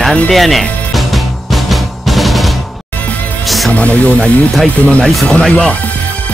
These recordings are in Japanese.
なんでやねん。貴様のようなニュータイプのなり損ないは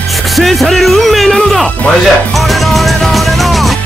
粛清される運命なのだ！お前じゃ。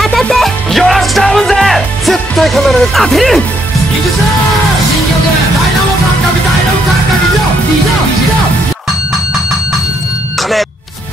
当たって。よろしく頼むぜ！絶対必ず当てる！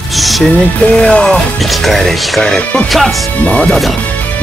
死にてえよ。生き返れ生き返れ。復活！まだだ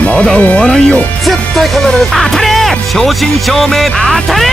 まだ終わらんよ。絶対必ず当たれ。正真正銘。当たれ。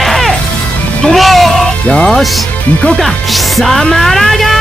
よーし行こうか。貴様らが。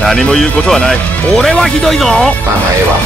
何も言うことはない。俺はひどいぞ。まあまあええ。わ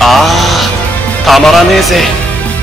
ああたまらねえぜ。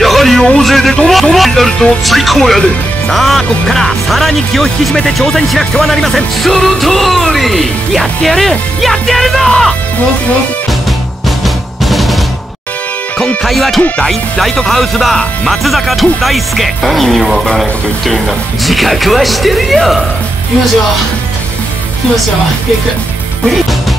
やはり大勢でドバドバになると最高やでさあここからさらに気を引き締めて挑戦しなくてはなりません。その通り。やってやる！やってやるぞ！今回は大ライトハウスだ松坂大輔。何意味のわからないこと言ってるんだ。自覚はしてるよ。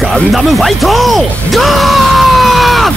ガンダムファイト！ゴ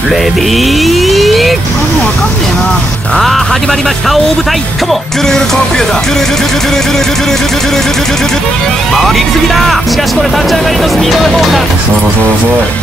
ー！レディーさあ始まりました大舞台。カモンぐるぐるコンピューター。ぐるぐるぐるぐるぐるぐるぐるぐるぐるぐるぐる回りすぎだしかしこれ立ち上がりのスピードがどうか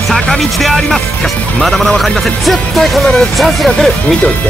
坂道でありますしかしまだまだわかりません絶対必ずチャンスが来る見といて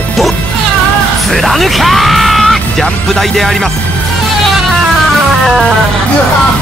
貫かジャンプ台であります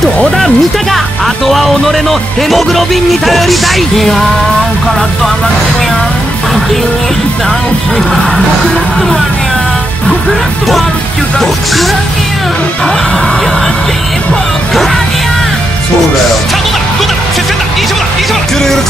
どうだ見たかあとは己のヘモグロビンに頼りたい何いそうだよ。だ？だだだぐるぐる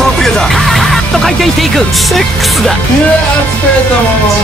と回転していく。セックスだ。うわ疲れたもん。す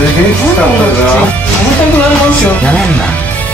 げえ疲れたんだな食べたくなりますよ。やめんな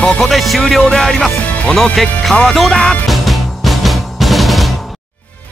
ここで終了であります。この結果はどうだ？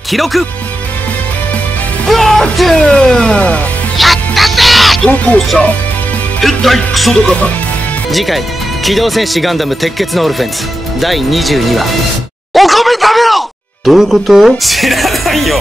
記録。ブラッチュー投稿者変態クソドカタ次回「機動戦士ガンダム鉄血のオルフェンズ」第22話。お米食べろ！どういうこと？知らないよ。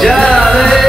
じゃあね